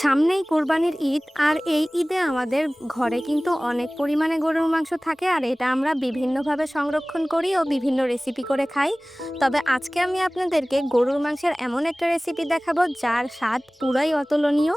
সামনেই কোরবানির ঈদ, আর এই ঈদে আমাদের ঘরে কিন্তু অনেক পরিমাণে গরুর মাংস থাকে, আর এটা আমরা বিভিন্নভাবে সংরক্ষণ করি ও বিভিন্ন রেসিপি করে খাই। তবে আজকে আমি আপনাদেরকে গরুর মাংসের এমন একটা রেসিপি দেখাবো, যার স্বাদ পুরাই অতুলনীয়।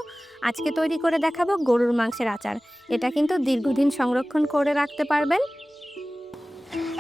আজকে তৈরি করে দেখাবো গরুর মাংসের আচার। এটা কিন্তু দীর্ঘদিন সংরক্ষণ করে রাখতে পারবেন।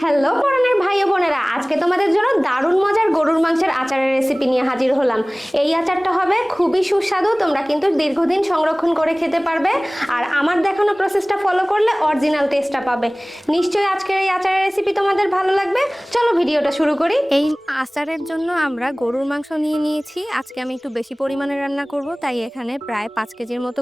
হ্যালো পরানের ভাই ও বোনেরা, আজকে তোমাদের জন্য দারুণ মজার গরুর মাংসের আচারের রেসিপি নিয়ে হাজির হলাম। এই আচারটা হবে খুবই সুস্বাদু, তোমরা কিন্তু দীর্ঘদিন সংরক্ষণ করে খেতে পারবে আর আমার দেখানো প্রসেসটা ফলো করলে অরিজিনাল টেস্টটা পাবে। নিশ্চয়ই আজকের এই আচারের রেসিপি তোমাদের ভালো লাগবে। চলো ভিডিওটা শুরু করি। এই আচারের জন্য আমরা গরুর মাংস নিয়ে নিয়েছি। আজকে আমি একটু বেশি পরিমাণে রান্না করব, তাই এখানে প্রায় পাঁচ কেজির মতো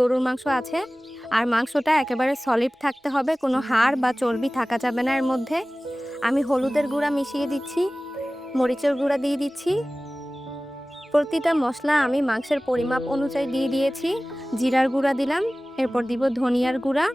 গরুর মাংস আছে। আর মাংসটা একেবারে সলিড থাকতে হবে, কোনো হাড় বা চর্বি থাকা যাবে না এর মধ্যে। আমি হলুদের গুঁড়া মিশিয়ে দিচ্ছি, মরিচের গুঁড়া দিয়ে দিচ্ছি। প্রতিটা মশলা আমি মাংসের পরিমাপ অনুযায়ী দিয়ে দিয়েছি। জিরার গুঁড়া দিলাম, এরপর দিব ধনিয়ার গুঁড়া।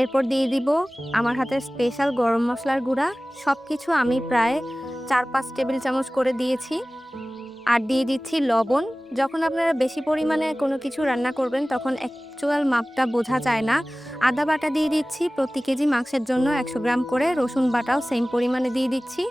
এরপর দিয়ে দিব আমার হাতে স্পেশাল গরম মশলার গুঁড়া। সব কিছু আমি প্রায় চার পাঁচ টেবিল চামচ করে দিয়েছি। আর দিয়ে দিচ্ছি লবণ। যখন আপনারা বেশি পরিমাণে কোনো কিছু রান্না করবেন, তখন অ্যাকচুয়াল মাপটা বোঝা যায় না। আদা বাটা দিয়ে দিচ্ছি, প্রতি কেজি মাংসের জন্য একশো গ্রাম করে। রসুন বাটাও সেম পরিমাণে দিয়ে দিচ্ছি।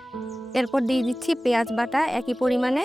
এরপর দিয়ে দিচ্ছি পেঁয়াজ বাটা, একই পরিমাণে।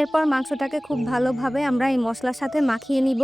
এরপর মাংসটাকে খুব ভালোভাবে আমরা এই মশলার সাথে মাখিয়ে নিব।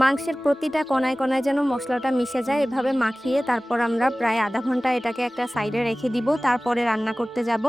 মাংসের প্রতিটা কণায় কণায় যেন মশলাটা মিশে যায়, এভাবে মাখিয়ে তারপর আমরা প্রায় আধা ঘণ্টা এটাকে একটা সাইডে রেখে দিব। তারপরে রান্না করতে যাব।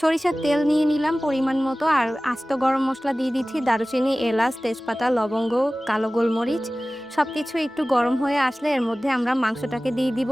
সরিষার তেল নিয়ে নিলাম পরিমাণ মতো, আর আস্ত গরম মশলা দিয়ে দিচ্ছি দারুচিনি, এলাচ, তেজপাতা, লবঙ্গ, কালো গোলমরিচ। সব কিছু একটু গরম হয়ে আসলে এর মধ্যে আমরা মাংসটাকে দিয়ে দিব।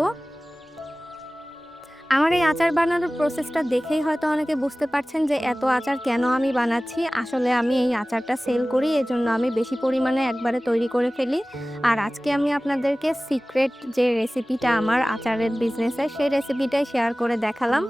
আমার এই আচার বানানোর প্রসেসটা দেখেই হয়তো অনেকে বুঝতে পারছেন যে এত আচার কেন আমি বানাচ্ছি। আসলে আমি এই আচারটা সেল করি, এজন্য আমি বেশি পরিমাণে একবারে তৈরি করে ফেলি। আর আজকে আমি আপনাদেরকে সিক্রেট যে রেসিপিটা আমার আচারের বিজনেসে সেই রেসিপিটাই শেয়ার করে দেখালাম।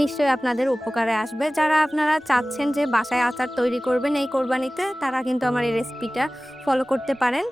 নিশ্চয়ই আপনাদের উপকারে আসবে। যারা আপনারা চাচ্ছেন যে বাসায় আচার তৈরি করবেন এই কোরবানিতে, তারা কিন্তু আমার এই রেসিপিটা ফলো করতে পারেন।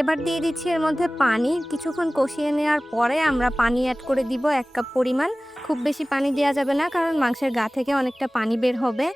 এবার দিয়ে দিচ্ছি এর মধ্যে পানি। কিছুক্ষণ কষিয়ে নেওয়ার পরে আমরা পানি অ্যাড করে দিব এক কাপ পরিমাণ। খুব বেশি পানি দেওয়া যাবে না, কারণ মাংসের গা থেকে অনেকটা পানি বের হবে।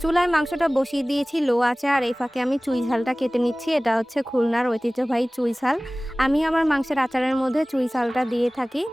চুলায় মাংসটা বসিয়ে দিয়েছি লো আছে আর এই ফাঁকে আমি চুই ঝালটা কেটে নিচ্ছি। এটা হচ্ছে খুলনার ঐতিহ্যবাহী চুই ঝাল। আমি আমার মাংসের আচারের মধ্যে চুই ঝালটা দিয়ে থাকি।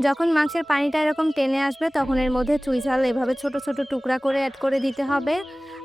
যখন মাংসের পানিটা এরকম টেনে আসবে, তখন এর মধ্যে চুই ঝাল এভাবে ছোট ছোট টুকরা করে অ্যাড করে দিতে হবে।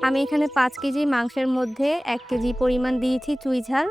আমি এখানে পাঁচ কেজি মাংসের মধ্যে এক কেজি পরিমাণ দিয়েছি চুই ঝাল।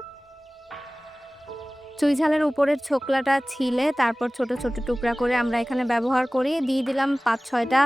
চুই ঝালের উপরের ছোকলাটা ছিলে, তারপর ছোট ছোট টুকরা করে আমরা এখানে ব্যবহার করি। দিয়ে দিলাম পাঁচ ছয়টা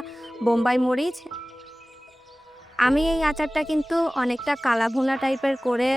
বোম্বাই মরিচ। আমি এই আচারটা কিন্তু অনেকটা কালাভুনা টাইপের করে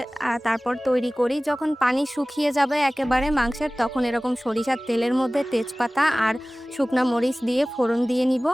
তারপর তৈরি করি। যখন পানি শুকিয়ে যাবে একেবারে মাংসের, তখন এরকম সরিষার তেলের মধ্যে তেজপাতা আর শুকনা মরিচ দিয়ে ফোড়ন দিয়ে নিব।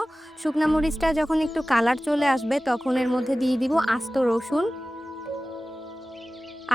শুকনা মরিচটা যখন একটু কালার চলে আসবে, তখন এর মধ্যে দিয়ে দিব আস্ত রসুন।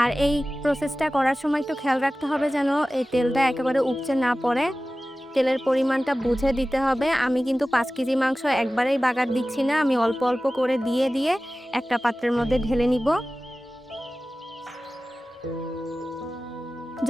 আর এই প্রসেসটা করার সময় একটু খেয়াল রাখতে হবে যেন এই তেলটা একেবারে উপচে না পড়ে। তেলের পরিমাণটা বুঝে দিতে হবে। আমি কিন্তু পাঁচ কেজি মাংস একবারেই বাগার দিচ্ছি না। আমি অল্প অল্প করে দিয়ে দিয়ে একটা পাত্রের মধ্যে ঢেলে নিব।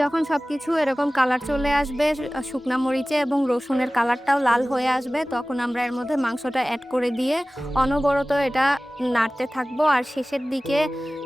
যখন সব কিছু এরকম কালার চলে আসবে শুকনা মরিচে এবং রসুনের কালারটাও লাল হয়ে আসবে, তখন আমরা এর মধ্যে মাংসটা অ্যাড করে দিয়ে অনবরত এটা নাড়তে থাকব। আর শেষের দিকে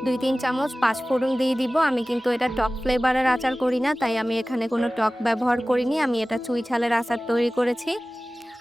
দুই তিন চামচ পাঁচ পাঁচফোড়ন দিয়ে দিব। আমি কিন্তু এটা টক ফ্লেভারের আচার করি না, তাই আমি এখানে কোনো টক ব্যবহার করিনি। আমি এটা চুই ঝালের আচার তৈরি করেছি।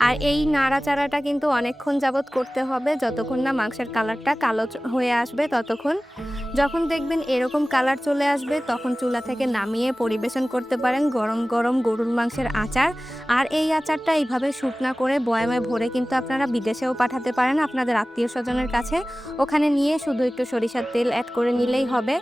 আর এই নাড়াচাড়াটা কিন্তু অনেকক্ষণ যাবৎ করতে হবে। যতক্ষণ না মাংসের কালারটা কালো হয়ে আসবে, ততক্ষণ যখন দেখবেন এরকম কালার চলে আসবে, তখন চুলা থেকে নামিয়ে পরিবেশন করতে পারেন গরম গরম গরুর মাংসের আচার। আর এই আচারটা এইভাবে শুকনা করে বয়ামে ভরে কিন্তু আপনারা বিদেশেও পাঠাতে পারেন আপনাদের আত্মীয় স্বজনের কাছে। ওখানে নিয়ে শুধু একটু সরিষার তেল অ্যাড করে নিলেই হবে।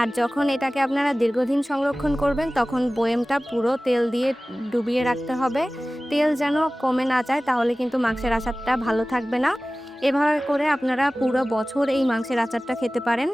আর যখন এটাকে আপনারা দীর্ঘদিন সংরক্ষণ করবেন, তখন বয়েমটা পুরো তেল দিয়ে ডুবিয়ে রাখতে হবে। তেল যেন কমে না যায়, তাহলে কিন্তু মাংসের আচারটা ভালো থাকবে না। এভাবে করে আপনারা পুরো বছর এই মাংসের আচারটা খেতে পারেন।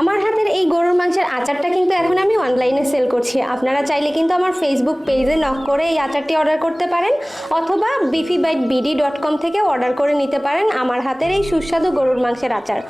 আমার হাতের এই গরুর মাংসের আচারটা কিন্তু এখন আমি অনলাইনে সেল করছি। আপনারা চাইলে কিন্তু আমার ফেসবুক পেজে নক করে এই আচারটি অর্ডার করতে পারেন, অথবা Beefy Bite BD dot com থেকে অর্ডার করে নিতে পারেন আমার হাতের এই সুস্বাদু গরুর মাংসের আচার।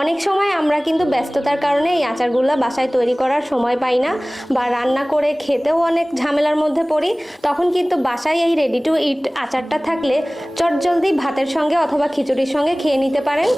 অনেক সময় আমরা কিন্তু ব্যস্ততার কারণে এই আচারগুলো বাসায় তৈরি করার সময় পাই না, বা রান্না করে খেতেও অনেক ঝামেলার মধ্যে পড়ি, তখন কিন্তু বাসায় এই রেডি টু ইট আচারটা থাকলে চটজলদি ভাতের সঙ্গে অথবা খিচুড়ির সঙ্গে খেয়ে নিতে পারেন।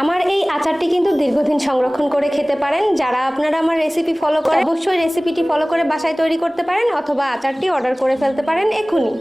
আমার এই আচারটি কিন্তু দীর্ঘদিন সংরক্ষণ করে খেতে পারেন। যারা আপনারা আমার রেসিপি ফলো করে অবশ্যই রেসিপিটি ফলো করে বাসায় তৈরি করতে পারেন অথবা আচারটি অর্ডার করে ফেলতে পারেন এখনই